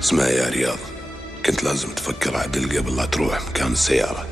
اسمع يا رياض كنت لازم تفكر عدل قبل لا تروح مكان السيارة.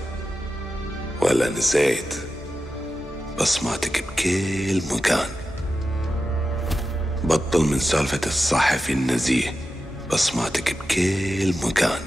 ولا نسيت بصماتك بكل مكان. بطل من سالفة الصحفي النزيه بصماتك بكل مكان.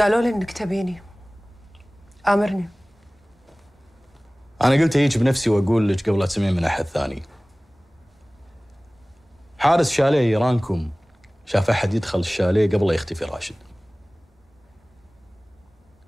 قالوا لي إنك تبيني. آمرني. أنا قلت هيك بنفسي وأقول لك قبل لا تسمعين من أحد ثاني. حارس شاليه يرانكم شاف أحد يدخل الشاليه قبل لا يختفي راشد.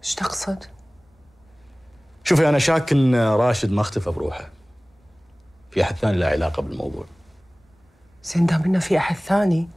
إيش تقصد؟ شوفي أنا شاك إن راشد ما اختفى بروحه. في أحد ثاني له علاقة بالموضوع. زين دام إنه في أحد ثاني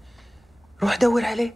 روح دور عليه.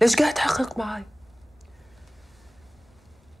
ليش قاعد تحقق معاي؟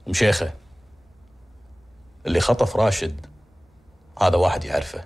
مشيخه اللي خطف راشد هذا واحد يعرفه.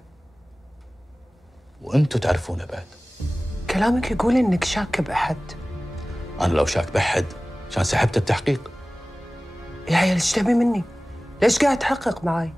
وأنتم تعرفونه بعد. كلامك يقول إنك شاك باحد أنا لو شاك باحد كان سحبت التحقيق. يا عيال إيش تبي مني؟ ليش قاعد تحقق معاي؟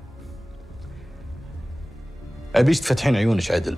ابيش تفتحين عيونك عدل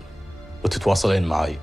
وتتواصلين معاي؟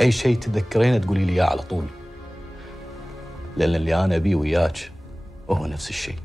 أي شيء تتذكرينه تقولي لي إياه على طول. لأن اللي أنا أبيه وياك وهو نفس الشيء.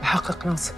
محقق ناصر.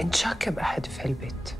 انت شاك بأحد في هالبيت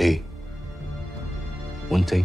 إيه؟ وانتي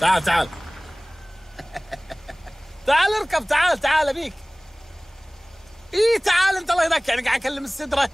تعال تعال. تعال اركب تعال تعال ابيك إيه تعال أنت الله يذكر يعني قاعد أكلم السدرة.